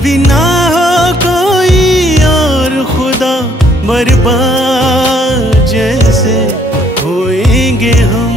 कभी ना हो कोई और खुदा बर्बाद जैसे होएँगे हम।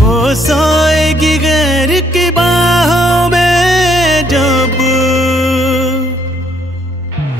वो सोएगी गैर के बाहों में जब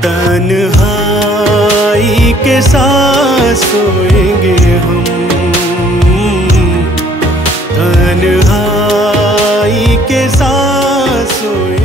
तन्हाई के साथ सोएँगे हम। तन्हाई के साथ soy.